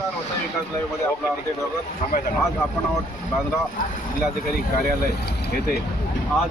नमस्कार वसई विकास लाईव्हमध्ये आपलं हार्दिक स्वागत. आज आपण आहोत बांद्रा जिल्हाधिकारी कार्यालय येथे. आज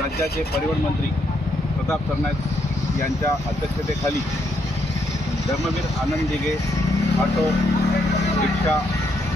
राज्याचे परिवहन मंत्री प्रताप सरनाईक यांच्या अध्यक्षतेखाली धर्मवीर आनंद दिघे ऑटो रिक्षा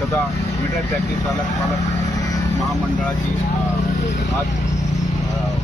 तथा मीटर टॅक्सी चालक पालक महामंडळाची आज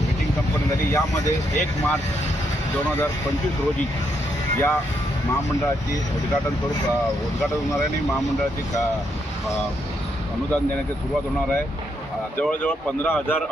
मीटिंग कंपनी झाली. यामध्ये एक मार्च दोन हजार पंचवीस रोजी या महामंडळाची उद्घाटन स्वरूप उद्घाटन होणार आहे आणि महामंडळाची का अनुदान देण्याची सुरुवात होणार आहे. जवळजवळ पंधरा हजार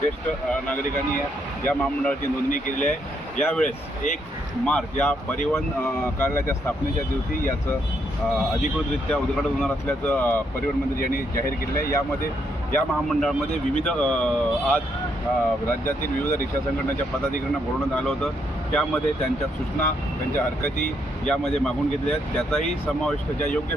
ज्येष्ठ नागरिकांनी या- महामंडळाची नोंदणी केलेली आहे. यावेळेस एक मार्च या परिवहन कार्यालयाच्या स्थापनेच्या दिवशी याचं अधिकृतरित्या उद्घाटन होणार असल्याचं परिवहन मंत्री यांनी जाहीर केलेलं आहे. यामध्ये या महामंडळामध्ये विविध आज राज्यातील विविध रिक्षा संघटनेच्या पदाधिकाऱ्यांना बोलवण्यात आलं होतं. त्यामध्ये त्यांच्या सूचना त्यांच्या हरकती यामध्ये मागून घेतल्या आहेत. त्याचाही समावेश ज्या योग्य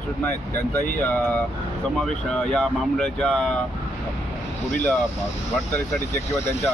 सूचना आहेत त्यांचाही समावेश या महामंडळाच्या पुढील अ, वाटचालीसाठीचे किंवा त्यांच्या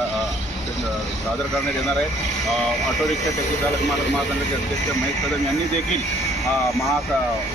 सादर करण्यात येणार आहे. ऑटो रिक्षा टॅक्सी चालक मालक महासंघाचे अध्यक्ष महेश कदम यांनी देखील महा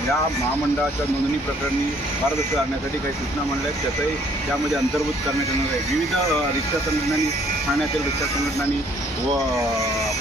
या महामंडळाच्या नोंदणी प्रकरणी पारदर्शक आणण्यासाठी काही सूचना मांडल्या आहेत. त्याचंही त्यामध्ये अंतर्भूत करण्यात येणार आहे. विविध रिक्षा संघटनांनी ठाण्यातील रिक्षा संघटनांनी व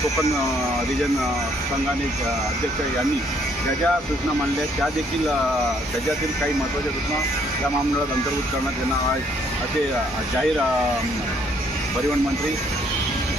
कोकण रिजन संघाने अध्यक्ष यांनी ज्या ज्या सूचना मांडल्या आहेत त्या देखील त्याच्यातील काही महत्त्वाच्या सूचना या महामंडळात अंतर्भूत करण्यात येणार आहे असे जाहीर परिवहन मंत्री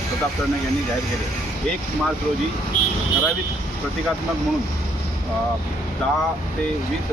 प्रताप सरनाईक यांनी जाहीर केले. एक मार्च रोजी ठराविक प्रतिकात्मक म्हणून दहा ते वीस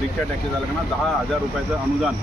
रिक्षा टॅक्सी चालकांना दहा हजार रुपयाचं अनुदान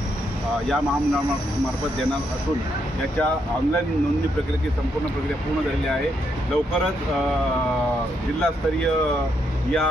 या महामंडळामार्फत देणार असून याच्या ऑनलाईन नोंदणी प्रक्रियेची संपूर्ण प्रक्रिया पूर्ण झालेली आहे. लवकरच जिल्हास्तरीय या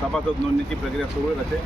सभासद नोंदणीची प्रक्रिया सुरू होईल असे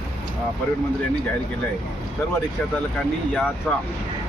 परिवहन मंत्री यांनी जाहीर केले आहे. सर्व रिक्षा चालकांनी याचा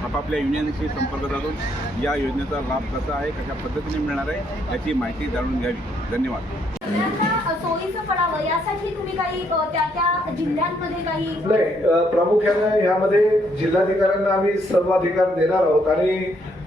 आपापल्या युनियनशी संपर्क साधून या योजनेचा लाभ कसा आहे कशा पद्धतीने मिळणार आहे याची माहिती जाणून घ्यावी. धन्यवाद. सगळ्यांना सोयीचं पडावं यासाठी तुम्ही काही अ, त्या त्या जिल्ह्यांमध्ये काही नाही प्रामुख्याने ह्यामध्ये जिल्हाधिकाऱ्यांना आम्ही सर्वाधिकार देणार आहोत आणि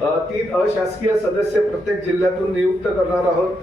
तीन अशासकीय सदस्य प्रत्येक जिल्ह्यातून नियुक्त करणार आहोत.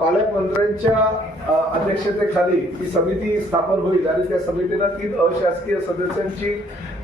पालकमंत्र्यांच्या अध्यक्षतेखाली ही समिती स्थापन होईल आणि त्या समितीनं तीन अशासकीय सदस्यांची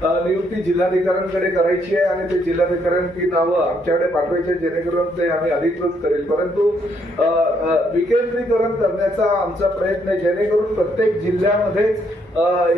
नियुक्ती जिल्हाधिकाऱ्यांकडे करायची आहे आणि ते जिल्हाधिकाऱ्यांनी ती नावं आमच्याकडे पाठवायचे जेणेकरून ते आम्ही अधिकृत करेल. परंतु विकेंद्रीकरण करण्याचा आमचा प्रयत्न आहे जेणेकरून प्रत्येक जिल्ह्यामध्ये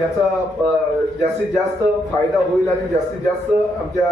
याचा जास्तीत जास्त फायदा होईल आणि जास्तीत जास्त आमच्या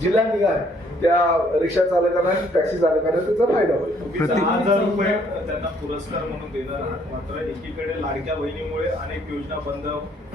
जिल्हानिहाय त्या रिक्षा चालकांना आणि टॅक्सी चालकांना त्याचा फायदा होईल. दहा हजार रुपये त्यांना पुरस्कार म्हणून देणार आहात. मात्र एकीकडे लाडक्या बहिणीमुळे अनेक योजना बंद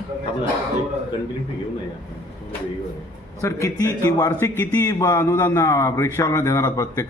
करण्यात कंटिन्युटी घेऊ नये. सर किती कि वार्षिक किती अनुदान रिक्षावाला देणार आहात प्रत्येक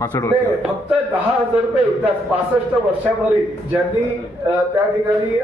पासष्ट वर्ष फक्त दहा हजार रुपये एकदाच पासष्ट वर्षावरील ज्यांनी त्या ठिकाणी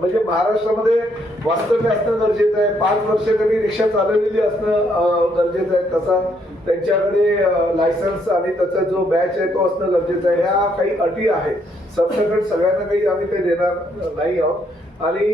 म्हणजे महाराष्ट्रामध्ये वास्तव्य असणं गरजेचं आहे. पाच वर्ष त्यांनी रिक्षा चालवलेली असणं गरजेचं आहे तसा त्यांच्याकडे लायसन्स आणि त्याचा जो बॅच आहे तो असणं गरजेचं आहे. ह्या काही अटी आहेत. सरसकट सगळ्यांना काही आम्ही ते देणार नाही आहोत. आणि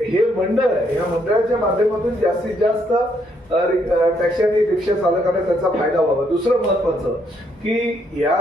हे मंडळ आहे. या मंडळाच्या माध्यमातून जास्तीत जास्त टॅक्सी आणि रिक्षा चालकांना त्याचा फायदा व्हावा. दुसरं महत्वाचं की या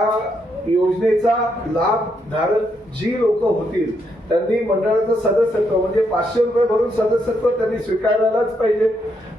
योजनेचा लाभ धारक जी लोक होतील त्यांनी मंडळाचं सदस्यत्व म्हणजे पाचशे रुपये भरून सदस्यत्व त्यांनी स्वीकारायलाच पाहिजे.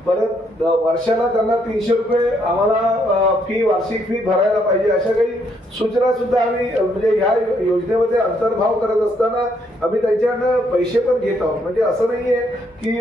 परत वर्षाला त्यांना तीनशे रुपये आम्हाला फी वार्षिक फी भरायला पाहिजे. अशा काही सूचना सुद्धा आम्ही म्हणजे ह्या योजनेमध्ये अंतर्भाव करत असताना आम्ही त्यांच्याकडनं पैसे पण घेत आहोत. म्हणजे असं नाहीये की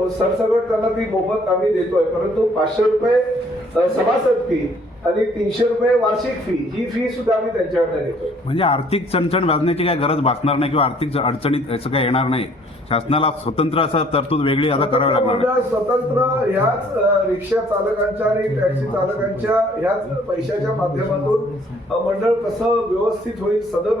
सरसकट त्यांना ती मोफत आम्ही देतोय. परंतु पाचशे रुपये सभासद फी आणि तीनशे रुपये वार्षिक फी ही फी सुद्धा आम्ही त्यांच्याकडनं घेतोय म्हणजे आर्थिक चणचण वाजण्याची काही गरज भासणार नाही किंवा आर्थिक अडचणीत असं काही येणार नाही. शासनाला स्वतंत्र असं तरतूद वेगळी आता करावी लागणार. मंडळ स्वतंत्र ह्याच रिक्षा चालकांच्या आणि टॅक्सी चालकांच्या ह्याच पैशाच्या माध्यमातून मंडळ कसं व्यवस्थित होईल सदर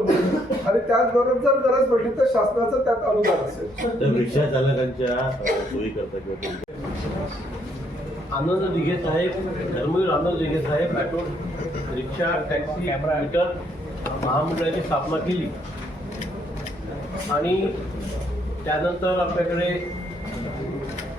होईल आणि त्याचबरोबर जर गरज पडली तर शासनाचं त्यात अनुदान असेल. तर रिक्षा चालकांच्या सोयीकरता किंवा आनंद दिघे साहेब धर्मवीर आनंद दिघे साहेब ऑटो रिक्षा टॅक्सी मीटर महामंडळाची स्थापना केली. आणि त्यानंतर आपल्याकडे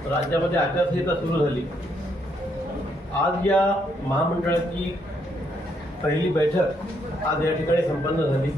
राज्यामध्ये आचारसंहिता सुरू झाली. आज या महामंडळाची पहिली बैठक आज या ठिकाणी संपन्न झाली.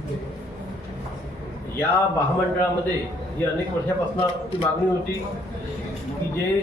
या महामंडळामध्ये ही अनेक वर्षापासून ती मागणी होती की जे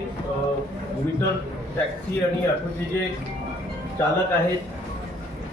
मीटर टॅक्सी आणि ऑटोचे जे चालक आहेत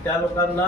त्या लोकांना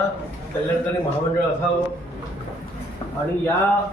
कल्याणकारी महामंडळ असावं. आणि या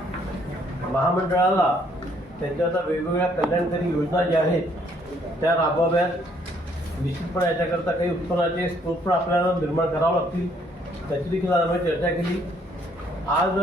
महामंडळाला त्यांच्या आता वेगवेगळ्या कल्याणकारी योजना ज्या आहेत त्या राबवाव्यात. निश्चितपणे याच्याकरता काही उत्पन्नाचे स्रोत पण आपल्याला निर्माण करावं लागतील. त्याची देखील आज आम्ही चर्चा केली. आज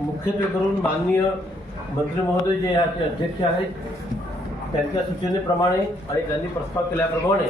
मुख्यत्वे करून माननीय मंत्री महोदय जे याचे अध्यक्ष आहेत त्यांच्या सूचनेप्रमाणे आणि त्यांनी प्रस्ताव केल्याप्रमाणे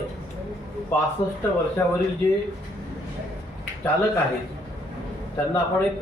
पासष्ट वर्षावरील जे चालक आहेत त्यांना आपण एक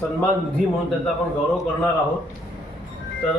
सन्मान निधी म्हणून त्यांचा आपण गौरव करणार आहोत. तर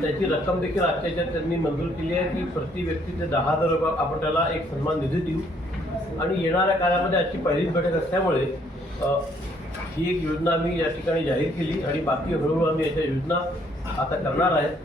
त्याची रक्कम देखील आजच्या त्यांनी मंजूर केली आहे की प्रति व्यक्ती ते दहा हजार रुपये आपण त्याला एक सन्मान निधी देऊ. आणि येणाऱ्या काळामध्ये आजची पहिलीच बैठक असल्यामुळे ही एक योजना आम्ही या ठिकाणी जाहीर केली आणि बाकी हळूहळू आम्ही याच्या योजना आता करणार आहेत.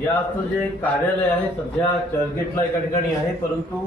याचं जे कार्यालय आहे सध्या चर्चगेटला एका ठिकाणी आहे परंतु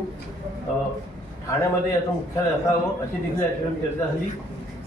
ठाण्यामध्ये याचं मुख्यालय असावं अशी देखील या ठिकाणी चर्चा झाली.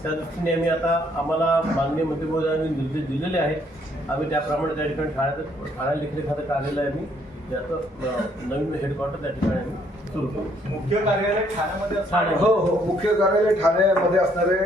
त्या दृष्टीने आम्ही आता आम्हाला माननीय मंत्री महोदयांनी निर्देश दिलेले आहेत. आम्ही त्याप्रमाणे त्या ठिकाणी ठाण्यात ठाण्याला देखील एखादं कार्यालय आम्ही याचं अ, नवीन हेडक्वार्टर त्या ठिकाणी आम्ही सुरू करू. मुख्य कार्यालय ठाण्यामध्ये ठाणे. हो हो. मुख्य कार्यालय ठाण्यामध्ये असणारे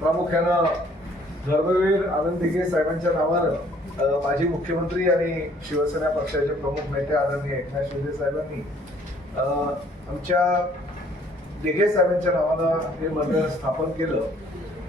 प्रामुख्यानं धर्मवीर आनंद दिघे साहेबांच्या नावानं माजी मुख्यमंत्री आणि शिवसेना पक्षाचे प्रमुख नेते आदरणीय एकनाथ शिंदे साहेबांनी आमच्या दिघे साहेबांच्या नावानं हे मंडळ स्थापन केलं.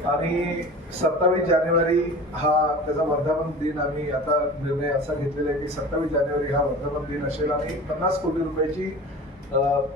आणि सत्तावीस जानेवारी हा त्याचा वर्धापन दिन आम्ही आता निर्णय असा घेतलेला आहे की सत्तावीस जानेवारी हा वर्धापन दिन असेल आणि पन्नास कोटी रुपयाची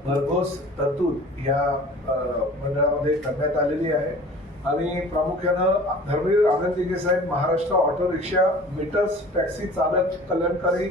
भरघोस तरतूद ह्या मंडळामध्ये करण्यात आलेली आहे. आणि प्रामुख्यानं धर्मवीर आनंद साहेब Maharashtra auto rickshaw meters taxi चालक कल्याणकारी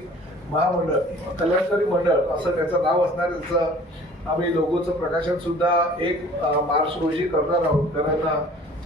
महामंडळ कल्याणकारी मंडळ असं त्याचं नाव असणार त्याचं आम्ही लोगोचं प्रकाशन सुद्धा एक मार्च रोजी करणार आहोत. कारण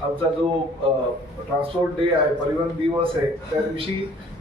आमचा जो ट्रान्सपोर्ट डे आहे परिवहन दिवस आहे त्या दिवशी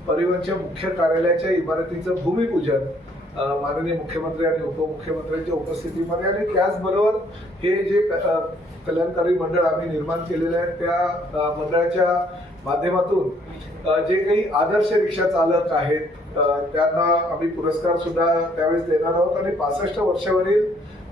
परिवहनच्या मुख्य कार्यालयाच्या इमारतीचं भूमिपूजन माननीय मुख्यमंत्री आणि उपमुख्यमंत्र्यांच्या उपस्थितीमध्ये आणि त्याचबरोबर हे जे कल्याणकारी मंडळ आम्ही निर्माण केलेलं आहे त्या मंडळाच्या माध्यमातून जे काही आदर्श रिक्षा चालक आहेत त्यांना आम्ही पुरस्कार सुद्धा त्यावेळेस देणार आहोत आणि पासष्ट वर्षावरील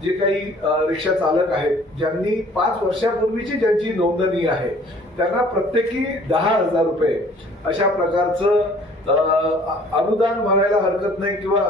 जे काही रिक्षा चालक आहेत ज्यांनी पाच वर्षापूर्वीची ज्यांची नोंदणी आहे त्यांना प्रत्येकी दहा हजार रुपये अशा प्रकारचं अनुदान म्हणायला हरकत नाही किंवा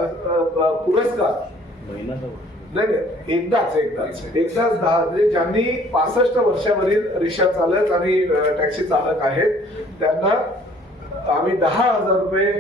पुरस्कार. नाही नाही एकदाच एकदाच. एकदाच दहा म्हणजे ज्यांनी पासष्ट वर्षावरील रिक्षा चालक आणि टॅक्सी चालक आहेत त्यांना आम्ही दहा हजार रुपये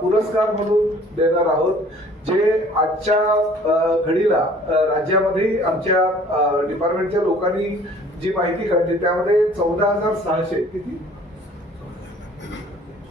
पुरस्कार म्हणून देणार आहोत जे आजच्या घडीला राज्यामध्ये आमच्या डिपार्टमेंटच्या लोकांनी जी माहिती काढली त्यामध्ये चौदा हजार सहाशे किती?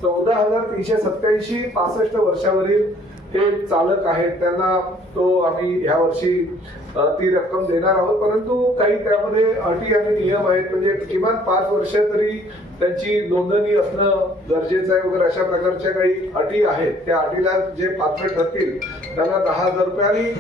चौदा हजार तीनशे सत्याऐंशी पासष्ट वर्षावरील ते चालक आहेत त्यांना तो आम्ही ह्या वर्षी ती रक्कम देणार आहोत. परंतु काही त्यामध्ये अटी आणि नियम आहेत. म्हणजे किमान पाच वर्ष तरी त्यांची नोंदणी असणं गरजेचं आहे वगैरे अशा प्रकारच्या काही अटी आहेत. त्या अटीला जे पात्र ठरतील त्यांना दहा हजार रुपये आणि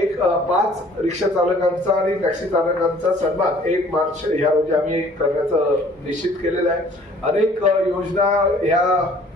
एक पाच रिक्षा चालकांचा आणि टॅक्सी चालकांचा सन्मान एक मार्च ह्या रोजी आम्ही करण्याचं निश्चित केलेलं आहे. अनेक योजना ह्या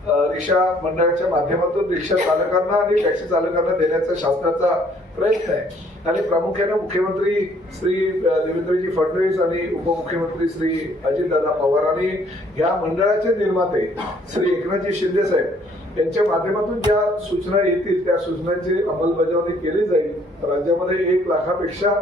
रिक्षा मंडळाच्या माध्यमातून रिक्षा चालकांना आणि टॅक्सी चालकांना देण्याचा शासनाचा प्रयत्न आहे. आणि प्रामुख्याने मुख्यमंत्री श्री देवेंद्रजी फडणवीस आणि उपमुख्यमंत्री श्री अजितदादा पवार आणि या मंडळाचे निर्माते श्री एकनाथजी शिंदे साहेब यांच्या माध्यमातून ज्या सूचना येतील त्या सूचनांची अंमलबजावणी केली जाईल. राज्यामध्ये एक लाखापेक्षा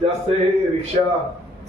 जास्त हे रिक्षा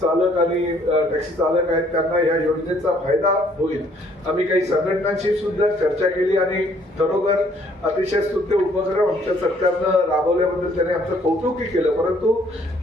चालक आणि टॅक्सी चालक आहेत त्यांना या योजनेचा फायदा होईल. आम्ही काही संघटनांशी सुद्धा चर्चा केली आणि खरोखर अतिशय स्तुत्य उपक्रम आमच्या सरकारनं राबवल्याबद्दल त्याने आमचं कौतुकही केलं. परंतु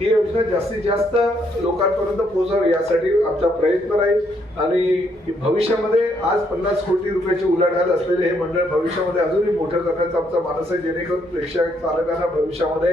ही योजना जास्तीत जास्त लोकांपर्यंत पोहोचावी यासाठी आमचा प्रयत्न राहील आणि भविष्यामध्ये आज पन्नास कोटी रुपयाची उलाढाल असलेले हे मंडळ भविष्यामध्ये अजूनही मोठं करण्याचा आमचा मानस आहे. जेणेकरून रिक्षा चालकांना भविष्यामध्ये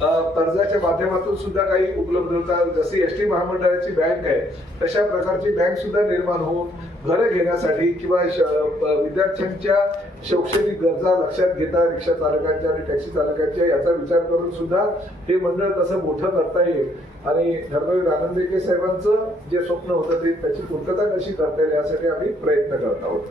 कर्जाच्या माध्यमातून सुद्धा काही उपलब्धता जशी एस टी महामंडळ महामंडळाची बँक आहे तशा प्रकारची बँक सुद्धा निर्माण होऊन घरं घेण्यासाठी किंवा विद्यार्थ्यांच्या शैक्षणिक गरजा लक्षात घेता रिक्षा चालकांच्या आणि टॅक्सी चालकांच्या याचा विचार करून सुद्धा हे मंडळ कसं मोठं करता येईल. आणि धर्मवीर आनंद देके साहेबांचं जे स्वप्न होतं ते त्याची पूर्तता कशी करता येईल यासाठी आम्ही प्रयत्न करत आहोत.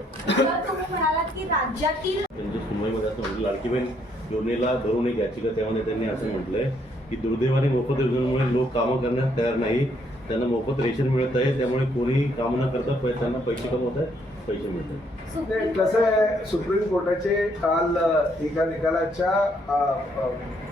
योजनेला धरून एक याचिका त्यामध्ये त्यांनी असं म्हटलंय की दुर्दैवाने मोफत योजनेमुळे लोक कामं करण्यास तयार नाही. त्यांना मोफत रेशन मिळत आहे त्यामुळे कोणी काम न करता त्यांना पैसे कमवत आहेत पैसे मिळत आहेत. ते कसं आहे सुप्रीम कोर्टाचे काल एका निकालाच्या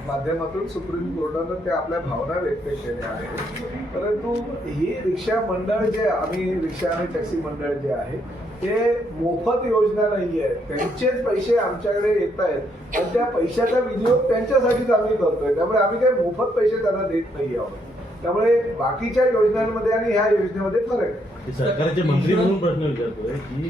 माध्यमातून सुप्रीम कोर्टानं त्या आपल्या भावना व्यक्त केल्या आहेत. परंतु ही रिक्षा मंडळ जे आम्ही रिक्षा आणि टॅक्सी मंडळ जे आहे ते मोफत योजना नाही आहे त्यांचेच पैसे आमच्याकडे येत आहेत. आणि त्या पैशाचा विनियोग त्यांच्यासाठीच आम्ही करतोय. त्यामुळे आम्ही काही मोफत पैसे त्यांना देत नाही आहोत. त्यामुळे बाकीच्या योजनांमध्ये आणि ह्या योजनेमध्ये फरक आहे. सरकारचे मंत्री म्हणून प्रश्न विचारतोय की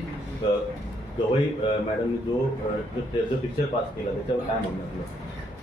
गवई मॅडमने जो अ, जो पिक्चर पास केला त्याच्यावर काय म्हणणं नाही,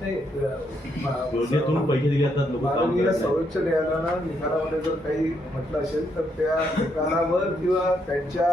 योजनेतून पैसे दिले जातात लोक माननीय. सर्वोच्च न्यायालयानं निकालामध्ये जर काही म्हटलं असेल तर त्या निकालावर किंवा त्यांच्या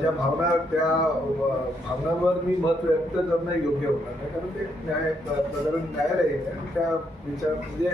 ज्या भावना त्या भावनांवर मी मत व्यक्त करणं योग्य होणार नाही कारण ते न्याय प्रकरण न्यायालय त्या विचार म्हणजे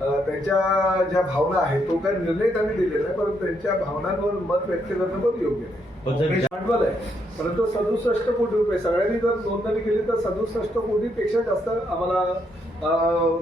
त्यांच्या ज्या भावना आहेत तो काही निर्णय त्यांनी दिलेला आहे परंतु त्यांच्या भावनांवर मत व्यक्त करणं पण योग्य नाही भांडवल आहे. परंतु सदुसष्ट कोटी रुपये. सगळ्यांनी जर नोंदणी केली तर सदुसष्ट कोटीपेक्षा जास्त आम्हाला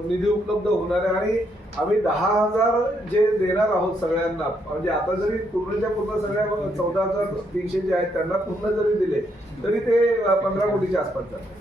निधी उपलब्ध होणार आहे. आणि आम्ही दहा हजार जे देणार आहोत सगळ्यांना म्हणजे आता जरी पूर्णच्या पूर्ण सगळ्या चौदा हजार तीनशे जे आहेत त्यांना पूर्ण जरी दिले तरी ते पंधरा कोटीच्या आसपास जातात.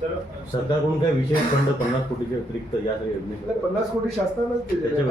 सरकारकडून काय विशेष फंड पन्नास कोटीच्या व्यतिरिक्त या सगळ्या पन्नास कोटी शासनानंच व्यतिरिक्त.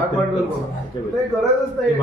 गरजच नाही.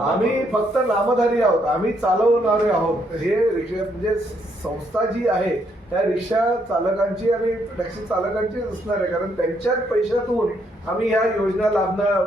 आम्ही फक्त नामधारी आहोत आम्ही चालवणारे आहोत. हे रिक्षा म्हणजे संस्था जी आहे त्या रिक्षा चालकांची आणि टॅक्सी चालकांची असणार आहे. कारण त्यांच्याच पैशातून आम्ही ह्या योजना लाभणार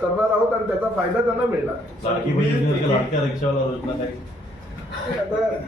करणार आहोत आणि त्याचा फायदा त्यांना मिळणार.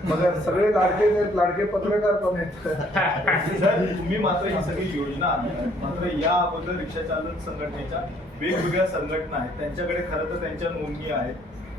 बघा सगळे लाडके आहेत, लाडके पत्रकार पण आहेत. सर तुम्ही मात्र ही सगळी योजना आणली मात्र या अगोदर रिक्षा चालक संघटनेच्या वेगवेगळ्या संघटना आहेत. त्यांच्याकडे खरं तर त्यांच्या नोंदणी आहेत.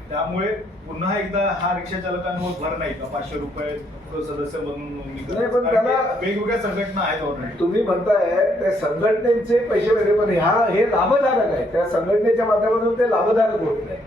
त्यामुळे पुन्हा एकदा हा रिक्षा चालकांवर भर नाही का? पाचशे रुपये सदस्य म्हणून नोंदणी पण त्याला- वेगवेगळ्या संघटना आहेत ऑलरेडी तुम्ही म्हणताय त्या संघटनेचे पैसे वेगळे पण ह्या हे लाभधारक आहे त्या संघटनेच्या माध्यमातून ते लाभधारक होत नाही.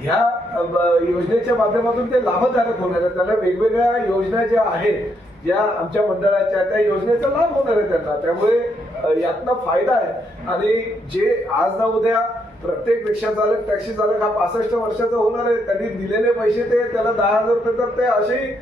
ह्या योजनेच्या माध्यमातून ते लाभधारक होणार आहे त्याला वेगवेगळ्या योजना ज्या आहेत ज्या आमच्या मंडळाच्या त्या योजनेचा लाभ होणार आहे त्यांना. त्यामुळे यातनं फायदा आहे. आणि जे आज ना उद्या प्रत्येक रिक्षा चालक टॅक्सी चालक हा पासष्ट वर्षाचा होणार आहे. त्यांनी दिलेले पैसे ते त्याला दहा हजार रुपये तर ते असेही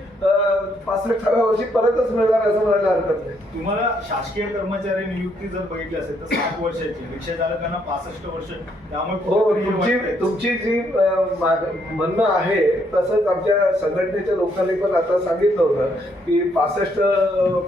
पासष्टाव्या वर्षी परतच मिळणार असं म्हणायला हरकत नाही. तुम्हाला शासकीय कर्मचारी नियुक्ती जर बघितली असेल तर सात वर्षाची रिक्षा चालकांना पासष्ट वर्ष त्यामुळे हो तुमची. तुमची जी म्हणणं आहे तसंच आमच्या संघटनेच्या लोकांनी पण आता सांगितलं होतं की पासष्ट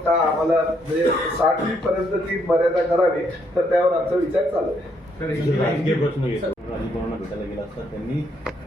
का आम्हाला म्हणजे साठ पर्यंत ती मर्यादा करावी तर त्यावर आमचा विचार चालू आहे. राजकीय प्रश्न घेतो राजीव पवारांना भेटायला गेला असता त्यांनी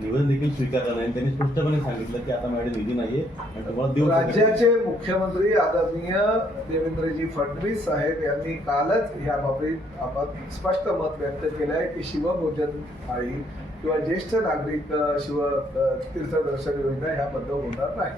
निवेदन देखील स्वीकारलं नाही. त्यांनी स्पष्टपणे सांगितलं की आता माझ्याकडे निधी नाहीये आणि तुम्हाला देऊ शकत नाही. राज्याचे मुख्यमंत्री आदरणीय देवेंद्रजी फडणवीस साहेब यांनी कालच या बाबतीत आपण स्पष्ट मत व्यक्त केलं आहे की शिवभोजन थाळी किंवा ज्येष्ठ नागरिक शिव तीर्थदर्शन योजना ह्या बंद होणार नाही.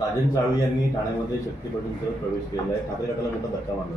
राजन चाळू यांनी ठाण्यामध्ये शक्तीपटूनचा प्रवेश केलेला आहे. ठाकरे गटाला मोठा धक्का मारला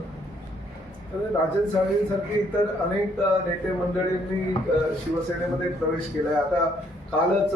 तर राजन साळवींसारखे इतर अनेक नेते मंडळींनी शिवसेनेमध्ये प्रवेश केलाय. आता कालच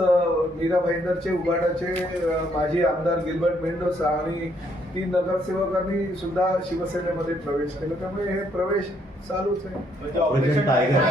मीरा भाईंदरचे उबाडाचे अ, माजी आमदार गिल्बर्ट मेंडोसा आणि तीन नगरसेवकांनी सुद्धा शिवसेनेमध्ये प्रवेश केला. त्यामुळे हे प्रवेश चालूच आहे. म्हणजे ऑपरेशन टायगर.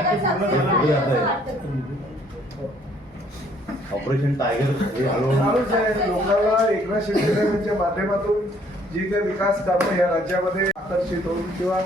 चालूच आहे. लोकांना एकनाथ शिंदे साहेबांच्या माध्यमातून जी काही विकास कामं या राज्यामध्ये आकर्षित होऊन किंवा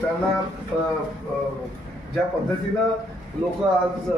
त्यांना ज्या पद्धतीनं लोक आज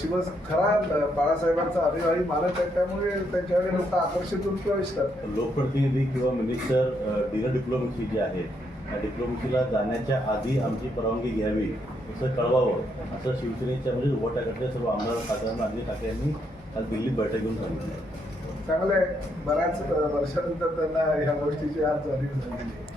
शिव खरा बाळासाहेबांचा अनुयायी मानत आहेत त्यामुळे त्यांच्याकडे लोक आकर्षित होऊन प्रवेश करतात लोकप्रतिनिधी किंवा मिनिस्टर डिनर डिप्लोमसी जी आहे त्या डिप्लोमसीला जाण्याच्या आधी आमची परवानगी घ्यावी असं कळवावं असं शिवसेनेच्या म्हणजे उभट्या गटातल्या सर्व आमदार खासदारांना आदित्य ठाकरे यांनी काल दिल्लीत बैठक घेऊन सांगितलं. चांगलं आहे बऱ्याच वर्षानंतर त्यांना ह्या गोष्टीची आज जाणीव झालेली आहे.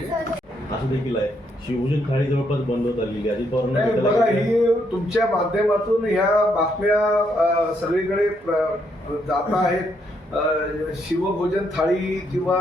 सर, असं देखील आहे. शिवभोजन थाळी जवळपास बंद होत आलेली अजित नाही बघा ही तुमच्या माध्यमातून ह्या बातम्या अ, सगळीकडे प्र- जात आहेत. अ, शिवभोजन थाळी किंवा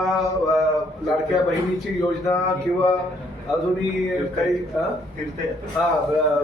अ, लाडक्या बहिणीची योजना किंवा अजूनही काही अ? हा अ,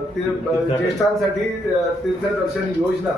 ज्येष्ठांसाठी अ, तीर्थदर्शन योजना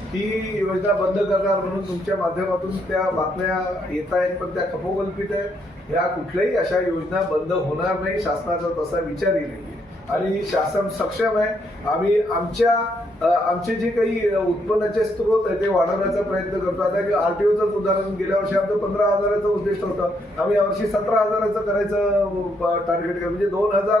ही योजना बंद करणार म्हणून तुमच्या माध्यमातून त्या बातम्या येत आहेत पण त्या खपोकल्पित आहेत. या कुठल्याही अशा योजना बंद होणार नाही शासनाचा तसा विचारही नाहीये. आणि शासन सक्षम आहे. आम्ही आमच्या आमचे जे काही उत्पन्नाचे स्रोत आहे ते वाढवण्याचा प्रयत्न करतो. आता आरटीओच उदाहरण गेल्या वर्षी आमचं पंधरा हजाराचं उद्दिष्ट होतं. आम्ही यावर्षी सतरा हजाराचं करायचं टार्गेट केलं. म्हणजे दोन हजार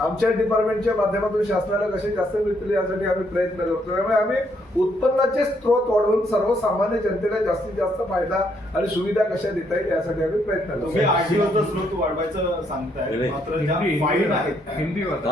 आमच्या डिपार्टमेंटच्या माध्यमातून शासनाला कसे जास्त मिळतील यासाठी आम्ही प्रयत्न करतो त्यामुळे आम्ही उत्पन्नाचे स्रोत वाढवून सर्वसामान्य जनतेला जास्तीत जास्त फायदा आणि सुविधा कशा देता येईल यासाठी आम्ही प्रयत्न तुम्ही करतो स्रोत वाढवायचं सांगताय. मात्र ज्या फाईन आहेत मिनिटं.